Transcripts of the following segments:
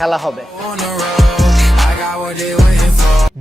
খেলা হবে.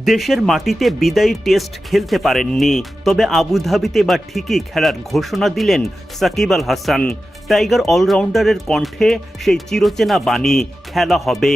দেশের মাটিতে বিদায়ী টেস্ট খেলতে পারেননি, তবে আবুধাবিতে বা ঠিকই খেলার ঘোষণা দিলেন সাকিব আল হাসান। টাইগার অলরাউন্ডারের কণ্ঠে সেই চিরচেনা বাণী, খেলা হবে।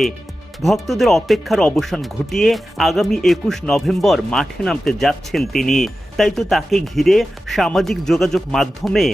ভক্তদের অপেক্ষার অবসান ঘটিয়ে আগামী একুশ নভেম্বর মাঠে নামতে যাচ্ছেন তিনি। তাই তো তাকে ঘিরে সামাজিক যোগাযোগ মাধ্যমে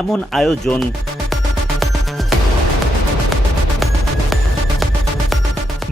এমন আয়োজন।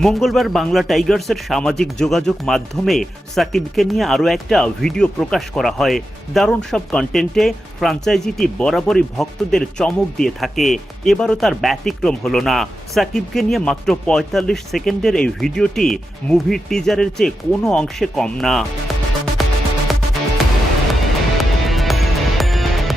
মঙ্গলবার বাংলা টাইগার্সের সামাজিক যোগাযোগ মাধ্যমে সাকিবকে নিয়ে আরও একটা ভিডিও প্রকাশ করা হয়। দারুণ সব কন্টেন্টে ফ্রাঞ্চাইজিটি বরাবরই ভক্তদের চমক দিয়ে থাকে। এবারও তার ব্যতিক্রম হলো না। সাকিবকে নিয়ে মাত্র পঁয়তাল্লিশ সেকেন্ডের এই ভিডিওটি মুভির টিজারের চেয়ে কোনো অংশে কম না।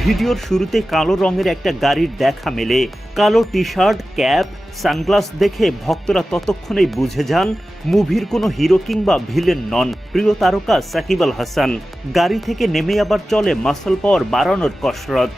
ভিডিওর শুরুতে কালো রঙের একটা গাড়ির দেখা মেলে। কালো টি শার্ট ক্যাপ, সানগ্লাস দেখে ভক্তরা ততক্ষণেই বুঝে যান, মুভির কোনো হিরো কিংবা ভিলেন নন। প্রিয় তারকা সাকিব আল হাসান। গাড়ি থেকে নেমে আবার চলে মাসল পাওয়ার বাড়ানোর কসরত।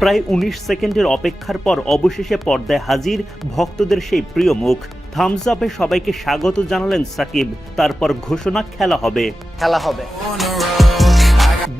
প্রায় উনিশ সেকেন্ডের অপেক্ষার পর অবশেষে পর্দায় হাজির ভক্তদের সেই প্রিয় মুখ। থামস আপে সবাইকে স্বাগত জানালেন সাকিব। তারপর ঘোষণা খেলা হবে। খেলা হবে।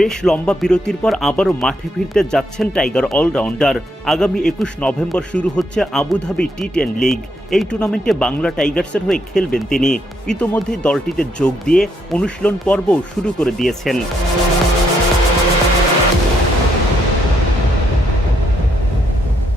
বেশ লম্বা বিরতির পর আবারও মাঠে ফিরতে যাচ্ছেন টাইগার অলরাউন্ডার আগামী একুশ নভেম্বর শুরু হচ্ছে আবুধাবি টি টেন লিগ এই টুর্নামেন্টে বাংলা টাইগার্সের হয়ে খেলবেন তিনি। ইতোমধ্যেই দলটিতে যোগ দিয়ে অনুশীলন পর্বও শুরু করে দিয়েছেন।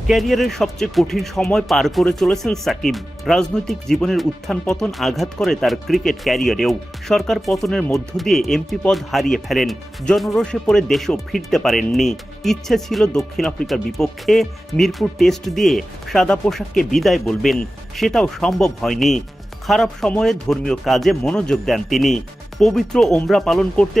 ক্যারিয়ারের সবচেয়ে কঠিন সময় পার করে চলেছেন সাকিব। রাজনৈতিক জীবনের উত্থান পতন আঘাত করে তার ক্রিকেট ক্যারিয়ারেও সরকার পতনের মধ্য দিয়ে এমপি পদ হারিয়ে ফেলেন। জনরোষে পড়ে দেশেও ফিরতে পারেননি। ইচ্ছে ছিল দক্ষিণ আফ্রিকার বিপক্ষে মিরপুর টেস্ট দিয়ে সাদা পোশাককে বিদায় বলবেন। সেটাও সম্ভব হয়নি। খারাপ সময়ে ধর্মীয় কাজে মনোযোগ দেন তিনি। পবিত্র ওমরা পালন করতে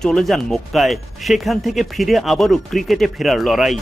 চলে যান মক্কায়। সেখান থেকে ফিরে আবারও ক্রিকেটে ফেরার লড়াই।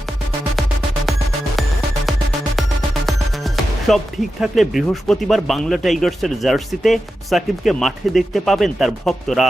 সব ঠিক থাকলে বৃহস্পতিবার বাংলা টাইগার্সের জার্সিতে সাকিবকে মাঠে দেখতে পাবেন তার ভক্তরা।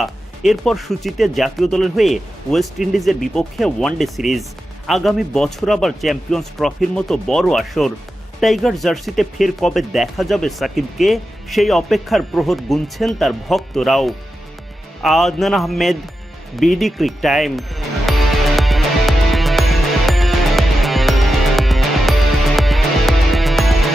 এরপর সূচিতে জাতীয় দলের হয়ে ওয়েস্ট ইন্ডিজের বিপক্ষে ওয়ানডে সিরিজ। আগামী বছর আবার চ্যাম্পিয়ন্স ট্রফির মতো বড় আসর। টাইগার জার্সিতে ফের কবে দেখা যাবে সাকিবকে, সেই অপেক্ষার প্রহর গুনছেন তার ভক্তরাও। Adnan Ahmed, BD Cric Time.